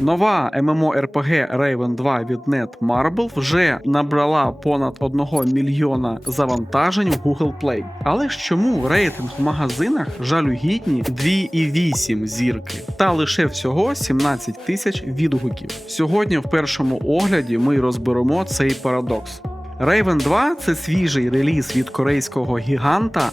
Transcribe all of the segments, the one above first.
Нова MMORPG Raven 2 від Netmarble вже набрала понад 1 мільйона завантажень в Google Play. Але ж чому рейтинг в магазинах жалюгідні 2,8 зірки та лише всього 17 тисяч відгуків? Сьогодні в першому огляді ми розберемо цей парадокс. Raven 2 це свіжий реліз від корейського гіганта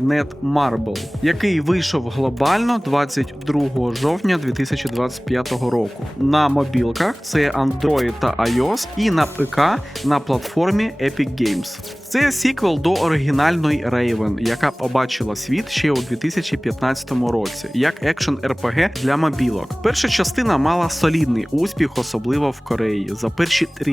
Netmarble, який вийшов глобально 22 жовтня 2025 року. На мобілках це Android та iOS, і на ПК на платформі Epic Games. Це сіквел до оригінальної Raven, яка побачила світ ще у 2015 році, як екшен RPG для мобілок. Перша частина мала солідний успіх, особливо в Кореї. За перші три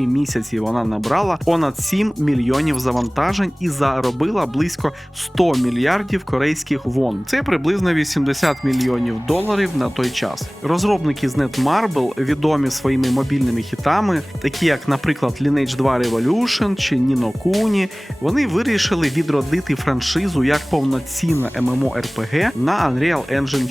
місяці вона набрала понад 7 мільйонів завантажень і заробила близько 100 мільярдів корейських вон. Це приблизно 80 мільйонів доларів на той час. Розробники з Netmarble відомі своїми мобільними хітами, такі як, наприклад, Lineage 2 Revolution чи Nino Kuni, вони вирішили відродити франшизу як повноцінне MMORPG на Unreal Engine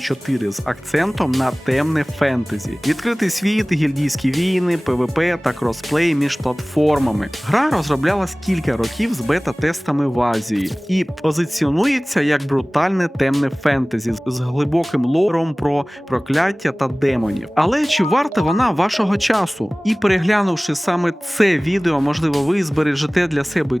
4 з акцентом на темне фентезі, відкритий світ, гільдійські війни, PvP та кросплей між платформами. Гра розроблялась кілька років з бета-тестами в Азії і позиціонується як брутальне темне фентезі з глибоким лором про прокляття та демонів. Але чи варта вона вашого часу? І переглянувши саме це відео, можливо, ви збережете для себе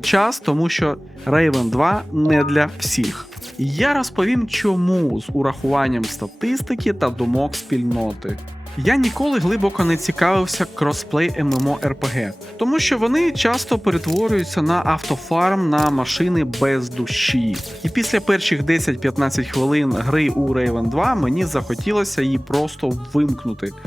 час, тому що Raven 2 не для всіх. Я розповім, чому з урахуванням статистики та думок спільноти. Я ніколи глибоко не цікавився кросплей MMORPG, тому що вони часто перетворюються на автофарм на машини без душі. І після перших 10-15 хвилин гри у Raven 2 мені захотілося її просто вимкнути,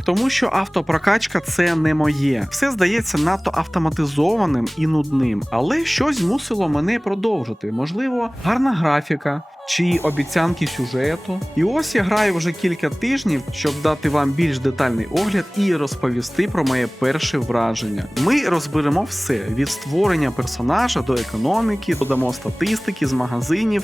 тому що автопрокачка це не моє. Все здається надто автоматизованим і нудним, але щось змусило мене продовжити. Можливо, гарна графіка. Чи обіцянки сюжету. І ось я граю вже кілька тижнів, щоб дати вам більш детальний огляд і розповісти про моє перше враження. Ми розберемо все від створення персонажа до економіки, додамо статистики з магазинів,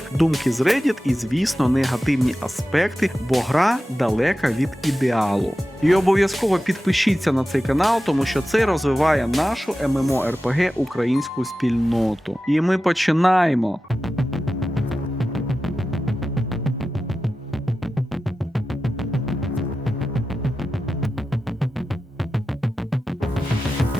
думки з Reddit і, звісно, негативні аспекти, бо гра далека від ідеалу. І обов'язково підпишіться на цей канал, тому що це розвиває нашу MMORPG українську спільноту. І ми починаємо.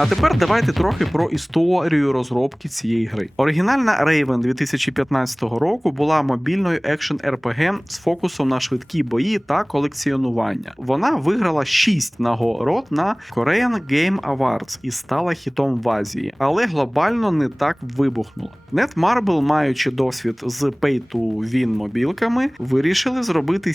А тепер давайте трохи про історію розробки цієї гри. Оригінальна Raven 2015 року була мобільною екшен RPG з фокусом на швидкі бої та колекціонування. Вона виграла 6 нагород на Korean Game Awards і стала хітом в Азії, але глобально не так вибухнула. Netmarble, маючи досвід з pay-to-win мобілками, вирішили зробити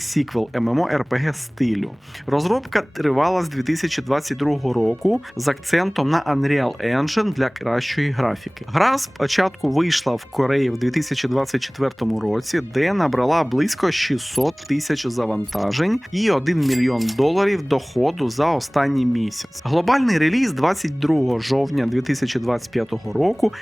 сіквел MMORPG стилю. Розробка тривала з 2022 року з акцентом на Unreal Engine для кращої графіки. Гра спочатку вийшла в Кореї в 2024 році, де набрала близько 600 тисяч завантажень і 1 мільйон доларів доходу за останній місяць. Глобальний реліз 22 жовтня 2025 року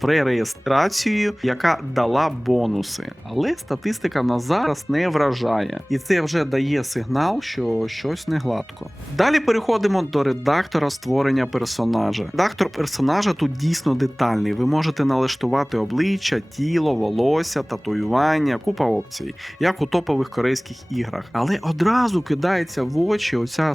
пререєстрацією, яка дала бонуси. Але статистика на зараз не вражає, і це вже дає сигнал, що щось не гладко. Далі переходимо до редактора створення персонажа. Редактор персонажа тут дійсно детальний. Ви можете налаштувати обличчя, тіло, волосся, татуювання, купа опцій, як у топових корейських іграх. Але одразу кидається в очі оця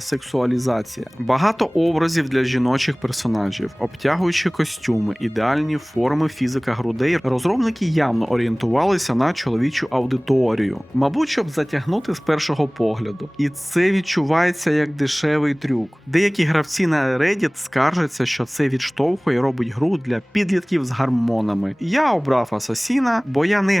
сексуалізація. Багато образів для жіночих персонажів, обтягуючі костюми, ідеальні форми фізика грудей. Розробники явно орієнтувалися на чоловічу аудиторію, мабуть, щоб затягнути з першого погляду. І це відчувається як дешевий трюк. Деякі гравці на Reddit скаржаться, що це відштовхує робить гру для підлітків з гармонами. Я обрав Асасіна, бо я не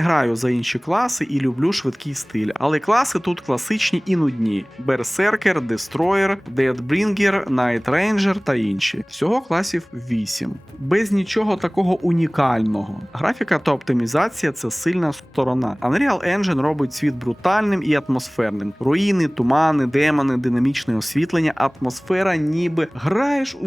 граю за інші класи і люблю швидкий стиль. Але класи тут класичні і нудні: Берсеркер, Дестроєр, Deadbringer, Night Ranger та інші. Всього класів 8. Без нічого такого унікального. Графіка та оптимізація це сильна сторона. Unreal Engine робить світ брутальним і атмосферним. Руїни, тумани, демони, динамічне освітлення, атмосфера, ніби граєш у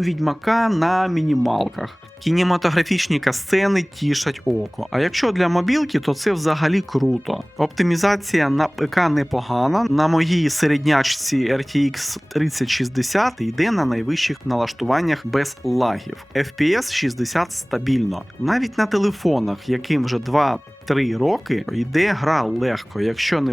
відьмака на на мінімалках. Кінематографічні касцени тішать око. А якщо для мобілки, то це взагалі круто. Оптимізація на ПК непогана. На моїй середнячці RTX 3060 йде на найвищих налаштуваннях без лагів. FPS 60 стабільно. Навіть на телефонах, яким вже 2 3 роки йде гра легко, якщо не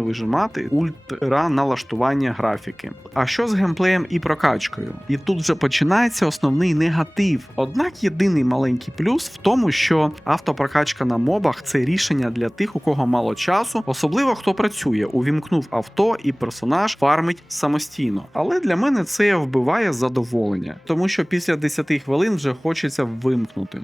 вижимати ультра налаштування графіки. А що з геймплеєм і прокачкою? І тут вже починається основний негатив. Однак єдиний маленький плюс в тому, що автопрокачка на мобах це рішення для тих, у кого мало часу, особливо хто працює, увімкнув авто і персонаж фармить самостійно. Але для мене це вбиває задоволення, тому що після 10 хвилин вже хочеться вимкнути.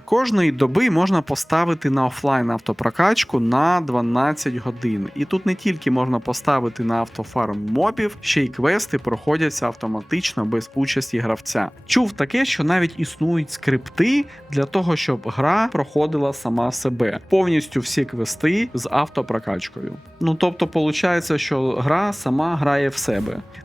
Кожної доби можна поставити на офлайн автопрокачку на 12 годин. І тут не тільки можна поставити на автофарм мобів, ще й квести проходяться автоматично без участі гравця. Чув таке, що навіть існують скрипти для того, щоб гра проходила сама себе. Повністю всі квести з автопрокачкою. Ну тобто, виходить, що гра сама грає в себе.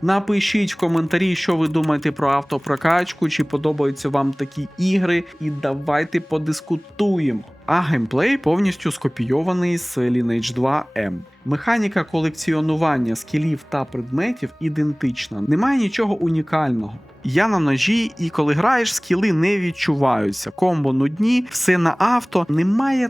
Напишіть в коментарі, що ви думаєте про автопрокачку, чи подобаються вам такі ігри, і давайте подискутуємо. А геймплей повністю скопійований з Lineage 2 M. Механіка колекціонування скілів та предметів ідентична, немає нічого унікального. Я на ножі, і коли граєш, скіли не відчуваються. Комбо нудні, все на авто, немає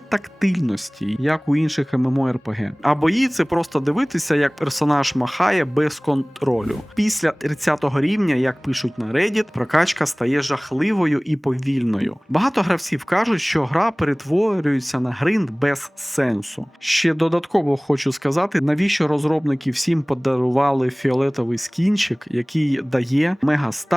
тактильності, як у інших MMORPG. А бої це просто дивитися, як персонаж махає без контролю. Після 30-го рівня, як пишуть на Reddit, прокачка стає жахливою і повільною. Багато гравців кажуть, що гра перетворюється на гринд без сенсу. Ще додатково хочу сказати, навіщо розробники всім подарували фіолетовий скінчик, який дає мегастат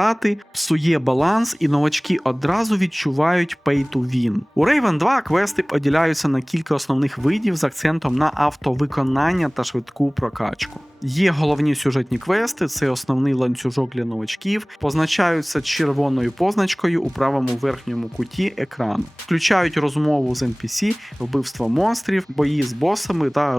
стати, псує баланс, і новачки одразу відчувають pay to win. У Raven 2 квести поділяються на кілька основних видів з акцентом на автовиконання та швидку прокачку. Є головні сюжетні квести, це основний ланцюжок для новачків, позначаються червоною позначкою у правому верхньому куті екрану, включають розмову з NPC, вбивство монстрів, бої з босами та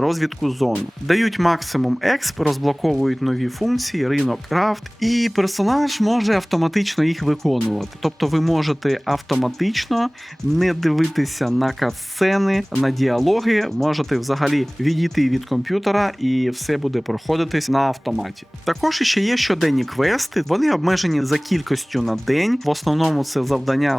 розвідку зону. Дають максимум експ, розблоковують нові функції, ринок крафт, і персонаж може автоматично їх виконувати. Тобто ви можете автоматично не дивитися на катсцени, на діалоги, можете взагалі відійти від комп'ютера і все буде проходити на автоматі. Також ще є щоденні квести, вони обмежені за кількістю на день. В основному це завдання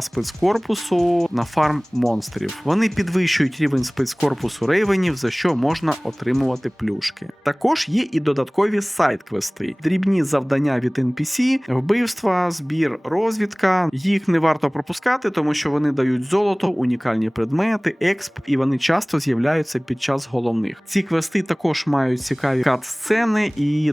спецкорпусу на фарм монстрів. Вони підвищують рівень спецкорпусу рейвенів, за що можна отримувати плюшки. Також є і додаткові сайт-квести, дрібні завдання від NPC, вбивства, збір, розвідка. Їх не варто пропускати, тому що вони дають золото, унікальні предмети, експ, і вони часто з'являються під час головних. Ці квести також мають цікаві кат-сцени і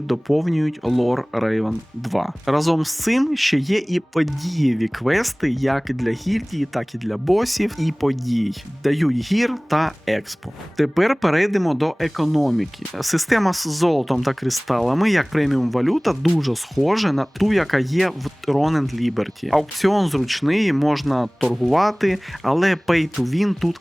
доповнюють лор Raven 2. Разом з цим ще є і подієві квести, як для гільдії, так і для босів, і подій, дають гір та експо. Тепер перейдемо до економіки. Система з золотом та кристалами, як преміум валюта, дуже схожа на ту, яка є в Tron and Liberty. Аукціон зручний, можна торгувати, але pay to win тут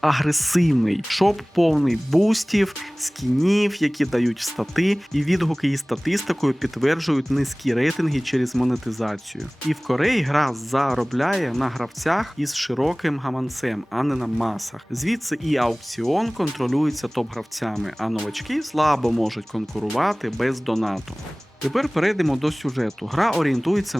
агресивний. Шоп повний бустів, скінів, які дають стати, і відгуки і статистикою підтверджують низькі рейтинги через монетизацію. І в Кореї гра заробляє на гравцях із широким гаманцем, а не на масах. Звідси і аукціон контролюється топ-гравцями, а новачки слабо можуть конкурувати без донату. Тепер перейдемо до сюжету. Гра орієнтується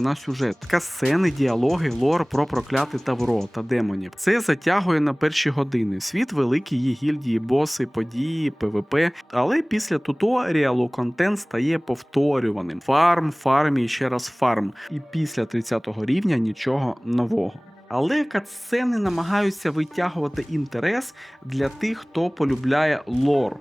на сюжет, касцени, діалоги, лор про прокляти тавро та демонів. Це затягує на перші години. Світ великий, є гільдії, боси, події, ПВП. Але після туторіалу контент стає повторюваним. Фарм, фарм і ще раз фарм. І після 30-го рівня нічого нового. Але катсцени намагаються витягувати інтерес для тих, хто полюбляє лор.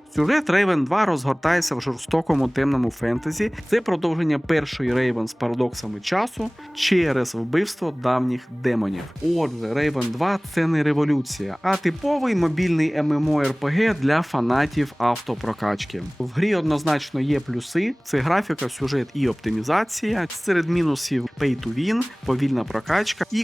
Сюжет Raven 2 розгортається в жорстокому темному фентезі. Це продовження першої Raven з парадоксами часу через вбивство давніх демонів. Отже, Raven 2 це не революція, а типовий мобільний MMORPG для фанатів автопрокачки. В грі однозначно є плюси: це графіка, сюжет і оптимізація. Серед мінусів pay to win, повільна прокачка і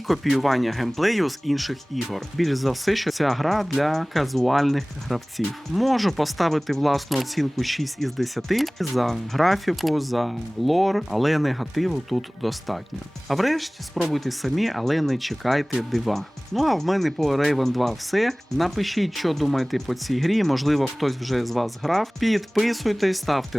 копіювання геймплею з інших ігор. Більш за все, що ця гра для казуальних гравців. Можу поставити власну оцінку 6 із 10 за графіку, за лор, але негативу тут достатньо. А врешті спробуйте самі, але не чекайте дива. Ну а в мене по Raven 2 все. Напишіть, що думаєте по цій грі. Можливо, хтось вже з вас грав. Підписуйтесь, ставте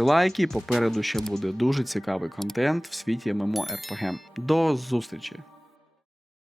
лайки. Попереду ще буде дуже цікавий контент в світі ММО RPG. До зустрічі!